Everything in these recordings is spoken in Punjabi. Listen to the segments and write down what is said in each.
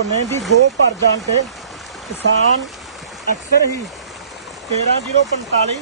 ਝੋਨੇ ਦੀ ਗੋ ਭਰ ਜਾਣ ਤੇ ਕਿਸਾਨ ਅਕਸਰ ਹੀ 13045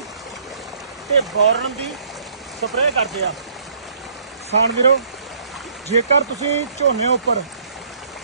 ਤੇ ਬੋਰਨ ਦੀ ਸਪਰੇਅ ਕਰਦੇ ਆ। ਕਿਸਾਨ ਵੀਰੋ, ਜੇਕਰ ਤੁਸੀਂ ਝੋਨੇ ਉੱਪਰ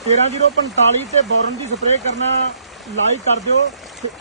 13045 ਤੇ ਬੋਰਨ ਦੀ ਸਪਰੇਅ ਕਰਨਾ ਲਾਈਕ ਕਰ ਦਿਓ,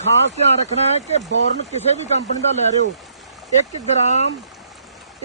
ਖਾਸ ਧਿਆਨ ਰੱਖਣਾ ਹੈ ਕਿ ਬੋਰਨ ਕਿਸੇ ਵੀ ਕੰਪਨੀ ਦਾ ਲੈ ਰਹੇ ਹੋ। 1 ਗ੍ਰਾਮ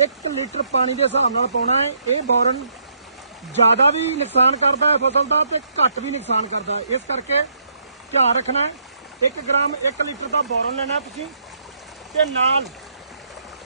1 ਲੀਟਰ ਪਾਣੀ ਦੇ ਹਿਸਾਬ ਨਾਲ ਪਾਉਣਾ ਹੈ। ਇਹ ਬੋਰਨ ਜ਼ਿਆਦਾ ਵੀ ਨੁਕਸਾਨ ਕਰਦਾ ਹੈ ਫਸਲ ਦਾ ਤੇ ਘੱਟ ਵੀ ਨੁਕਸਾਨ ਕਰਦਾ ਹੈ। ਇਸ ਕਰਕੇ ਧਿਆਨ ਰੱਖਣਾ ਹੈ। 1 ਗ੍ਰਾਮ 1 ਲੀਟਰ ਦਾ ਬੋਰਨ ਲੈਣਾ ਤੁਸੀਂ। ਤੇ ਨਾਲ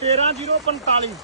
13045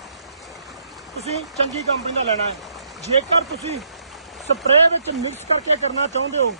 ਤੁਸੀਂ ਚੰਗੀ ਕੰਪਨੀ ਦਾ ਲੈਣਾ ਹੈ। ਜੇਕਰ ਤੁਸੀਂ ਸਪਰੇਅ ਵਿੱਚ ਮਿਕਸ ਕਰਕੇ ਕਰਨਾ ਚਾਹੁੰਦੇ ਹੋ,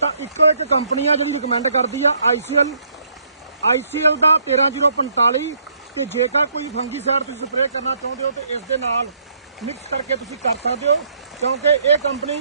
ਤਾਂ ਇੱਕੋ ਇੱਕ ਕੰਪਨੀ ਆ ਜਿਹੜੀ ਰਿਕਮੈਂਡ ਕਰਦੀ ਆ ਆਈਸੀਐਲ ਆਈਸੀਐਲ ਦਾ 13045 ਤੇ ਜੇਕਰ ਕੋਈ ਫੰਗੀਸਾਈਡ ਤੁਸੀਂ ਸਪਰੇਅ ਕਰਨਾ ਚਾਹੁੰਦੇ ਹੋ, ਤੇ ਇਸ ਦੇ ਨਾਲ ਮਿਕਸ ਕਰਕੇ ਤੁਸੀਂ ਕਰ ਸਕਦੇ ਹੋ। ਕਿਉਂਕਿ ਇਹ ਕੰਪਨੀ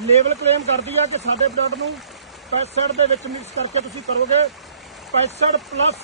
ਲੇਬਲ ਕਲੇਮ ਕਰਦੀ ਆ ਕਿ ਸਾਡੇ ਪ੍ਰੋਡਕਟ ਨੂੰ ਪੈਸਟਸਾਈਡ ਦੇ ਵਿੱਚ ਮਿਕਸ ਕਰਕੇ ਤੁਸੀਂ ਕਰੋਗੇ। ਪੈਸਟਸਾਈਡ ਪਲੱਸ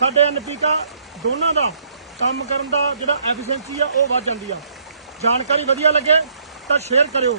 ਸਾਡੇ ਐਨਪੀਕਾ ਦੋਨਾਂ ਦਾ ਕੰਮ ਕਰਨ ਦਾ ਜਿਹੜਾ ਐਫੀਸ਼ੀਐਂਸੀ ਆ, ਉਹ ਵੱਧ ਜਾਂਦੀ ਆ। ਜਾਣਕਾਰੀ ਵਧੀਆ ਲੱਗੇ ਤਾਂ ਸ਼ੇਅਰ ਕਰਿਓ।